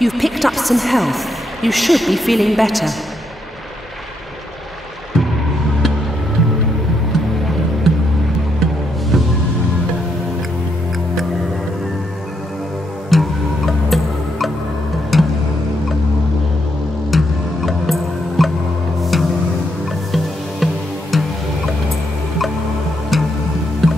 You've picked up some health. You should be feeling better.